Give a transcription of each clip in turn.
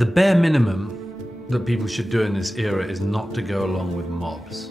The bare minimum that people should do in this era is not to go along with mobs,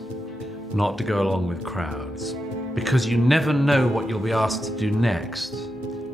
not to go along with crowds, because you never know what you'll be asked to do next.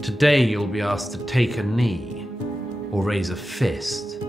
Today, you'll be asked to take a knee or raise a fist.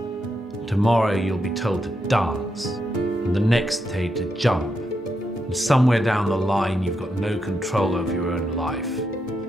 Tomorrow, you'll be told to dance, and the next day, to jump. And somewhere down the line, you've got no control over your own life.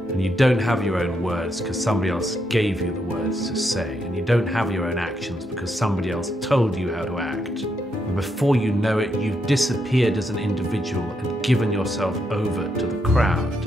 And you don't have your own words because somebody else gave you the words to say. And you don't have your own actions because somebody else told you how to act. And before you know it, you've disappeared as an individual and given yourself over to the crowd.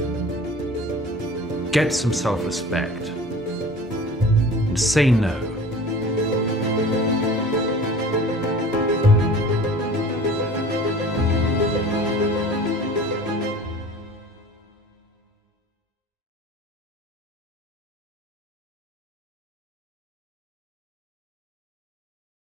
Get some self respect and say no.